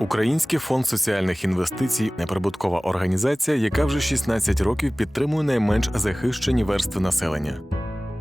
Український фонд соціальних інвестицій неприбуткова організація, яка вже 16 років підтримує найменш захищені верстви населення.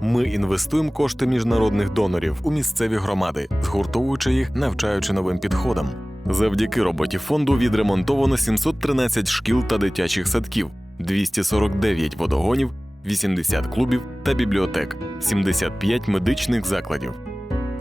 Ми інвестуємо кошти міжнародних донорів у місцеві громади, згуртовуючи їх, навчаючи новим підходам. Завдяки роботі фонду відремонтовано 713 шкіл та дитячих садків, 249 водогонів, 80 клубів та бібліотек, 75 медичних закладів.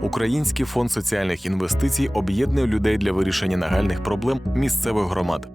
Український фонд соціальних інвестицій об'єднує людей для вирішення нагальних проблем місцевих громад.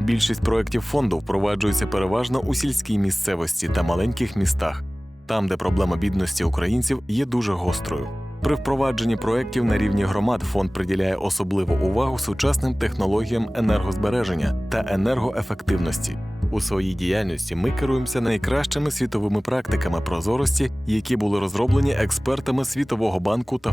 Більшість проєктів фонду впроваджується переважно у сільській місцевості та маленьких містах, там, де проблема бідності українців є дуже гострою. При впровадженні проєктів на рівні громад фонд приділяє особливу увагу сучасним технологіям енергозбереження та енергоефективності. У своїй діяльності ми керуємося найкращими світовими практиками прозорості, які були розроблені експертами Світового банку та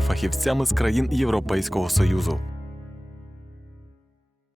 фахівцями з країн Європейського Союзу.